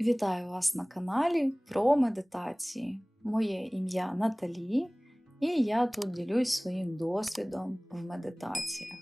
Вітаю вас на каналі про медитації. Моє ім'я Наталі, і я тут ділюсь своїм досвідом в медитаціях.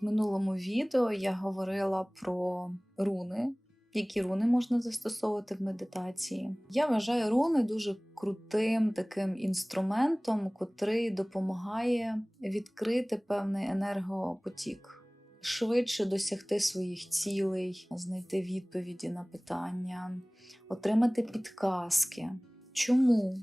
В минулому відео я говорила про руни, які руни можна застосовувати в медитації. Я вважаю руни дуже крутим таким інструментом, котрий допомагає відкрити певний енергопотік швидше досягти своїх цілей, знайти відповіді на питання, отримати підказки. Чому?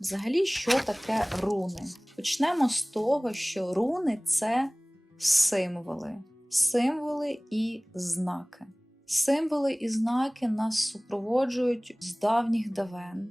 Взагалі, що таке руни? Почнемо з того, що руни це символи, символи і знаки. Символи і знаки нас супроводжують з давніх давен.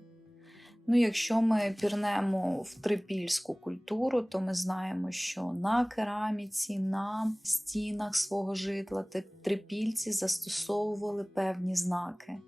Ну, якщо ми пірнемо в трипільську культуру, то ми знаємо, що на кераміці, на стінах свого житла трипільці застосовували певні знаки.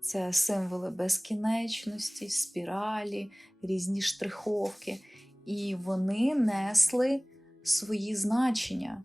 Це символи безкінечності, спіралі, різні штриховки. І вони несли свої значення,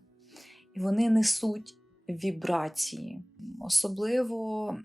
і вони несуть вібрації. Особливо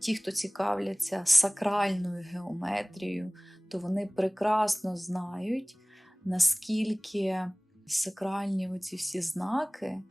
ті, хто цікавляться сакральною геометрією, то вони прекрасно знають, наскільки сакральні оці всі знаки,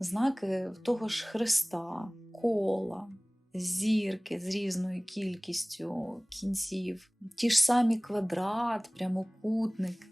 знаки того ж Христа, кола, зірки з різною кількістю кінців, ті ж самі квадрат, прямокутник,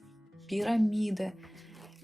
піраміди.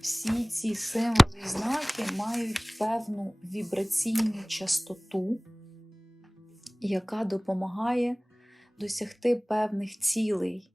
Всі ці символи і знаки мають певну вібраційну частоту, яка допомагає досягти певних цілей.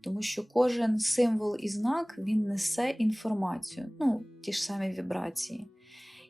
Тому що кожен символ і знак він несе інформацію, ну, ті ж самі вібрації.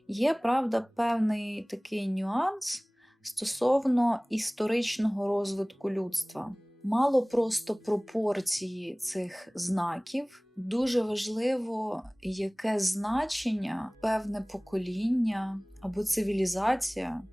Є, правда, певний такий нюанс стосовно історичного розвитку людства. Мало просто пропорції цих знаків. Дуже важливо, яке значення певне покоління або цивілізація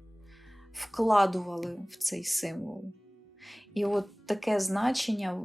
вкладували в цей символ. І от таке значення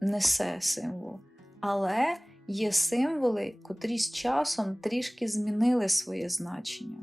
несе символ. Але є символи, котрі з часом трішки змінили своє значення.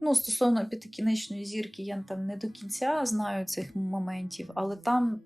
Ну, Стосовно п'ятикінечної зірки, я там не до кінця знаю цих моментів, але там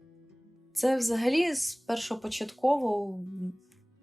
це взагалі першопочатково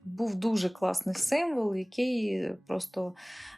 був дуже класний символ, який просто е,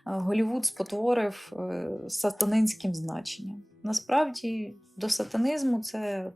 Голівуд спотворив е, сатанинським значенням. Насправді до сатанизму це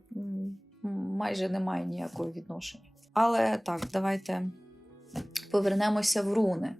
майже не має ніякого відношення. Але так, давайте повернемося в руни.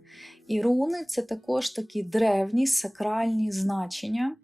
І руни це також такі древні сакральні значення,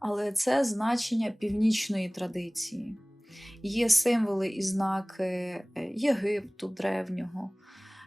але це значення північної традиції. Є символи і знаки е, Єгипту древнього,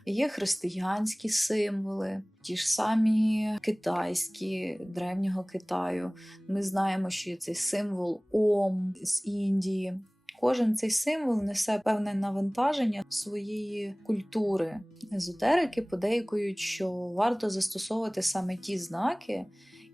є християнські символи, ті ж самі китайські древнього Китаю. Ми знаємо, що є цей символ Ом з Індії. Кожен цей символ несе певне навантаження своєї культури. Езотерики подейкують, що варто застосовувати саме ті знаки,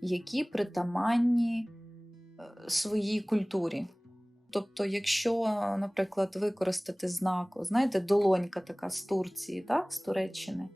які притаманні е, своїй культурі. Тобто, якщо, наприклад, використати знак, знаєте, долонька така з Турції, так, з Туреччини,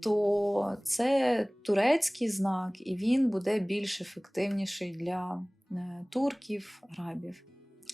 то це турецький знак, і він буде більш ефективніший для е, турків, арабів.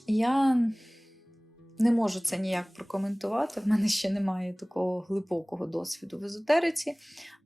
Я не можу це ніяк прокоментувати, в мене ще немає такого глибокого досвіду в езотериці.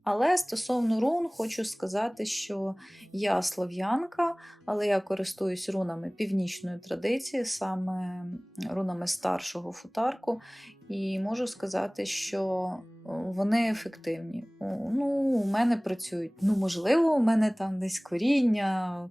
Але стосовно рун, хочу сказати, що я слов'янка, але я користуюсь рунами північної традиції, саме рунами старшого футарку, і можу сказати, що вони ефективні. Ну, У мене працюють. Ну, можливо, у мене там десь коріння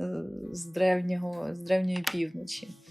е, з древнього, з древньої півночі, е,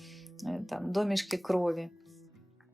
там домішки крові.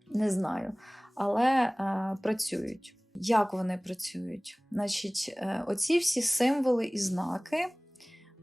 Не знаю. Але е, працюють. Як вони працюють? Значить, е, оці всі символи і знаки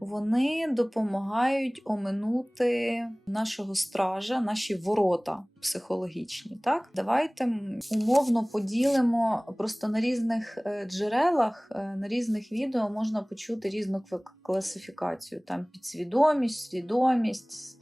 вони допомагають оминути нашого стража, наші ворота психологічні. Так? Давайте умовно поділимо просто на різних е, джерелах, е, на різних відео можна почути різну класифікацію. Там підсвідомість, свідомість,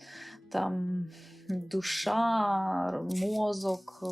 там душа, мозок.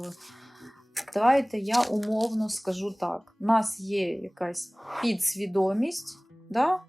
Давайте я умовно скажу так: у нас є якась підсвідомість, да?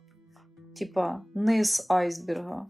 типа низ айсберга.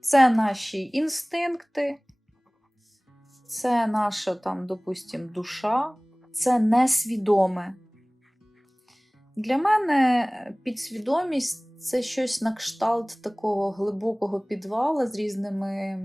Це наші інстинкти, це наша, там, допустим, душа, це несвідоме. Для мене підсвідомість це щось на кшталт такого глибокого підвала з різними,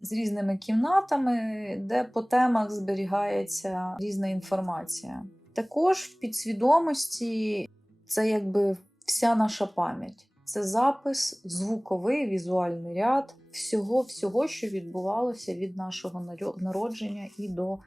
з різними кімнатами, де по темах зберігається різна інформація. Також в підсвідомості це якби вся наша пам'ять. Це запис, звуковий, візуальний ряд всього, всього, що відбувалося від нашого народження і до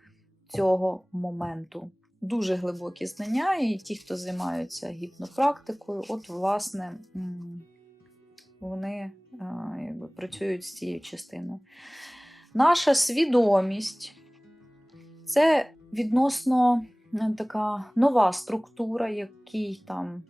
цього моменту. Дуже глибокі знання, і ті, хто займаються гіпнопрактикою, от, власне, вони а, якби, працюють з цією частиною. Наша свідомість це відносно е, така нова структура, якій там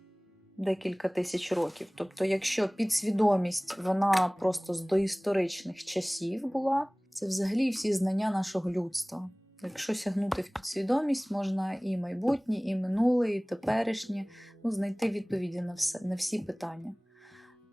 декілька тисяч років. Тобто, якщо підсвідомість вона просто з доісторичних часів була, це взагалі всі знання нашого людства. Якщо сягнути в підсвідомість, можна і майбутнє, і минуле, і теперішнє, ну, знайти відповіді на все, на всі питання.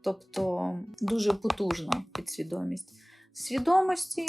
Тобто дуже потужна підсвідомість. Свідомості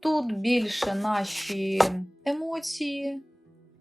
тут більше наші емоції,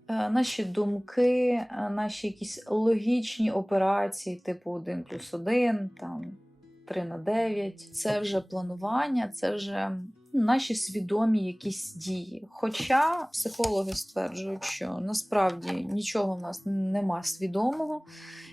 е, наші думки, е, наші якісь логічні операції, типу 1 плюс 1, там 3 на 9. Це вже планування, це вже наші свідомі якісь дії. Хоча психологи стверджують, що насправді нічого в нас нема свідомого.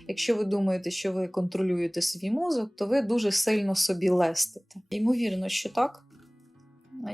Якщо ви думаєте, що ви контролюєте свій мозок, то ви дуже сильно собі лестите. Ймовірно, що так.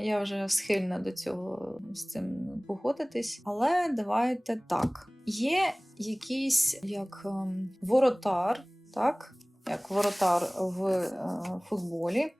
Я вже схильна до цього з цим погодитись. Але давайте так. Є якийсь як ем, воротар, так? Як воротар в е, футболі,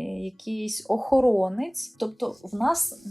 якийсь охоронець. Тобто, в нас.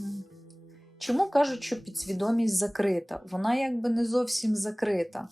Чому кажуть, що підсвідомість закрита? Вона якби не зовсім закрита.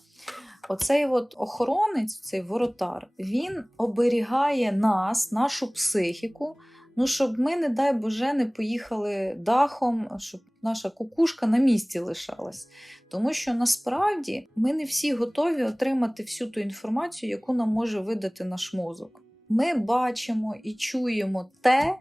Оцей от охоронець, цей воротар, він оберігає нас, нашу психіку, ну щоб ми, не дай Боже, не поїхали дахом, щоб наша кукушка на місці лишалась. Тому що насправді ми не всі готові отримати всю ту інформацію, яку нам може видати наш мозок. Ми бачимо і чуємо те,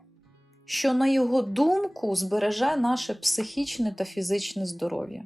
що, на його думку, збереже наше психічне та фізичне здоров'я.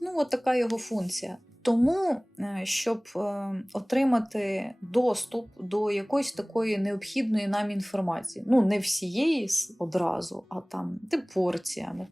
Ну, от така його функція. Тому, е, щоб е, отримати доступ до якоїсь такої необхідної нам інформації, ну не всієї одразу, а там де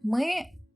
ми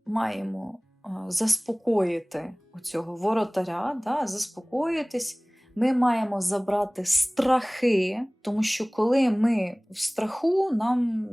маємо е, заспокоїти оцього воротаря, да, заспокоїтись. Ми маємо забрати страхи, тому що коли ми в страху, нам,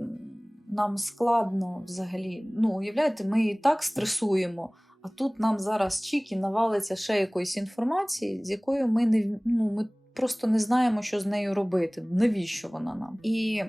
нам складно взагалі. Ну, уявляєте, ми і так стресуємо. А тут нам зараз чікі навалиться ще якоїсь інформації, з якою ми не ну, ми просто не знаємо, що з нею робити. Навіщо вона нам? І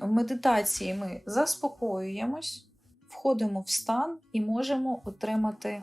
в медитації ми заспокоюємось, входимо в стан і можемо отримати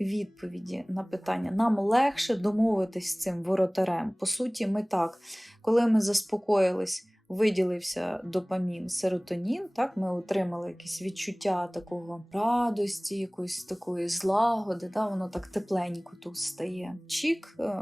відповіді на питання. Нам легше домовитись з цим воротарем. По суті, ми так, коли ми заспокоїлись. Виділився допамін, серотонін, так ми отримали якесь відчуття такого радості, якоїсь такої злагоди, да, воно так тепленько тут стає. Чік, е,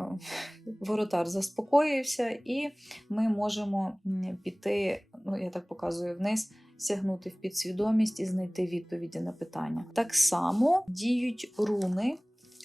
воротар заспокоївся, і ми можемо піти, ну я так показую вниз, сягнути в підсвідомість і знайти відповіді на питання. Так само діють руни.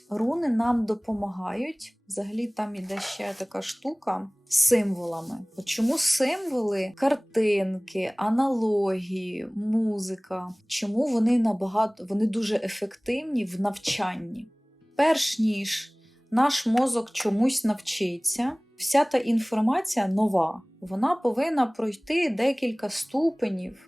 Руни нам допомагають. Взагалі, там іде ще така штука з символами. Чому символи, картинки, аналогії, музика? Чому вони набагато вони дуже ефективні в навчанні? Перш ніж наш мозок чомусь навчиться, вся та інформація нова. Вона повинна пройти декілька ступенів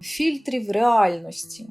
фільтрів реальності.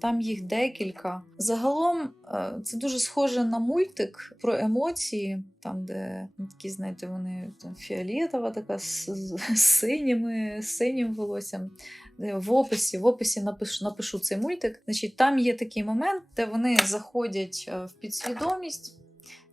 Там їх декілька. Загалом е, це дуже схоже на мультик про емоції, там, де ну, такі, знаєте, вони там, фіолетова, така з, з, синіми, синім волоссям. В описі, в описі напишу, напишу цей мультик. Значить, там є такий момент, де вони заходять е, в підсвідомість,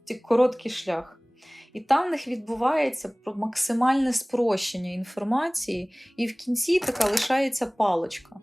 ті короткий шлях. І там в них відбувається максимальне спрощення інформації, і в кінці така лишається паличка.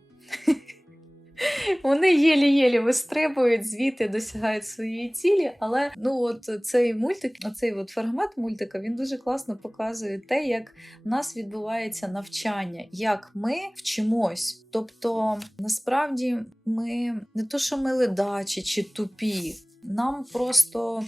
Вони єлі-єлі вистрибують, звідти досягають своєї цілі. Але ну от цей мультик, оцей от фрагмент мультика, він дуже класно показує те, як в нас відбувається навчання, як ми вчимось. Тобто, насправді, ми не то, що ми ледачі чи тупі, нам просто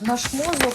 наш мозок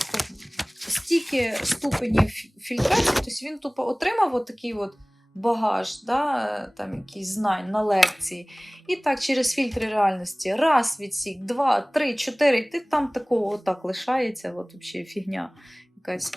стільки ступенів фільтрації, тобто він тупо отримав отакий от багаж, да, там якісь знань на лекції. І так через фільтри реальності. Раз відсік, два, три, чотири. Ти там такого отак лишається, от взагалі фігня якась.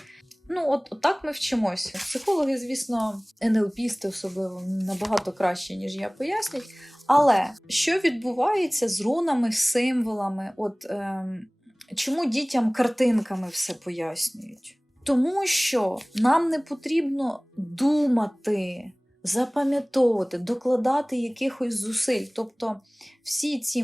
Ну, от, от так ми вчимося. Психологи, звісно, НЛПісти особливо набагато краще, ніж я пояснюють. Але що відбувається з рунами, символами? От ем, чому дітям картинками все пояснюють? Тому що нам не потрібно думати, запам'ятовувати, докладати якихось зусиль. Тобто всі ці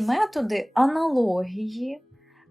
методи, аналогії,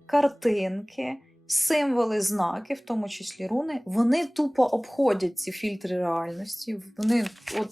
картинки, символи, знаки, в тому числі руни, вони тупо обходять ці фільтри реальності. Вони от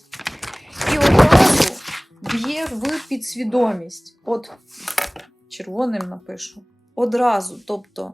і одразу б'є в підсвідомість. От червоним напишу. Одразу, тобто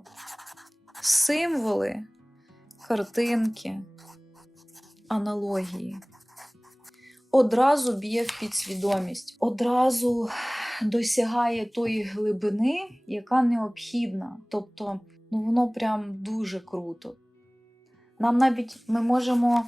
символи, картинки, аналогії. Одразу б'є в підсвідомість, одразу досягає тої глибини, яка необхідна. Тобто, ну воно прям дуже круто. Нам навіть ми можемо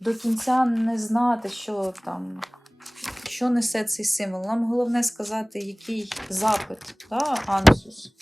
до кінця не знати, що там, що несе цей символ. Нам головне сказати, який запит, да, ансус.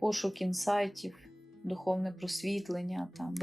Пошук інсайтів, духовне просвітлення, там,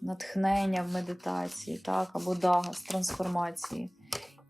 натхнення в медитації, так, або дагас, трансформації.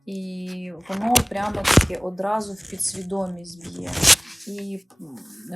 І воно прямо таки одразу в підсвідомість б'є. І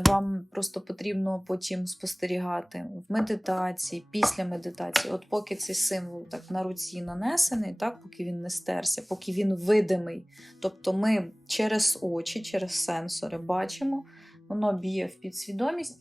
вам просто потрібно потім спостерігати в медитації, після медитації. От поки цей символ так на руці нанесений, так, поки він не стерся, поки він видимий. Тобто ми через очі, через сенсори бачимо, воно б'є в підсвідомість.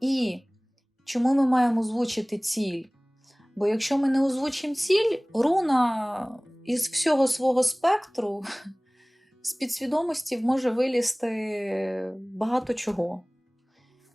І чому ми маємо озвучити ціль? Бо якщо ми не озвучимо ціль, руна із всього свого спектру з підсвідомості може вилізти багато чого.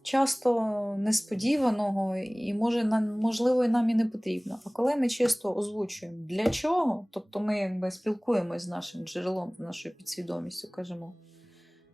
Часто несподіваного, і може, можливо, і нам і не потрібно. А коли ми чисто озвучуємо для чого, тобто ми якби спілкуємось з нашим джерелом, з нашою підсвідомістю, кажемо: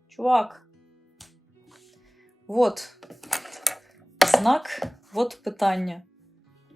чувак, от знак, от питання.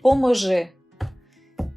Поможи.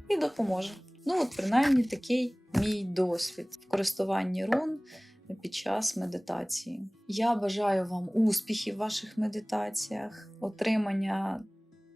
І допоможе. Ну, от принаймні такий мій досвід в користуванні рун під час медитації. Я бажаю вам успіхів в ваших медитаціях, отримання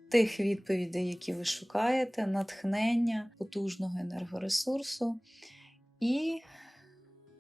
тих відповідей, які ви шукаєте, натхнення потужного енергоресурсу. І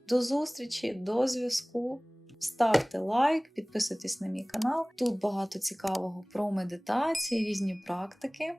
до зустрічі, до зв'язку. Ставте лайк, підписуйтесь на мій канал. Тут багато цікавого про медитації, різні практики.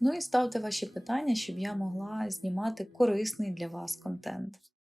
Ну і ставте ваші питання, щоб я могла знімати корисний для вас контент.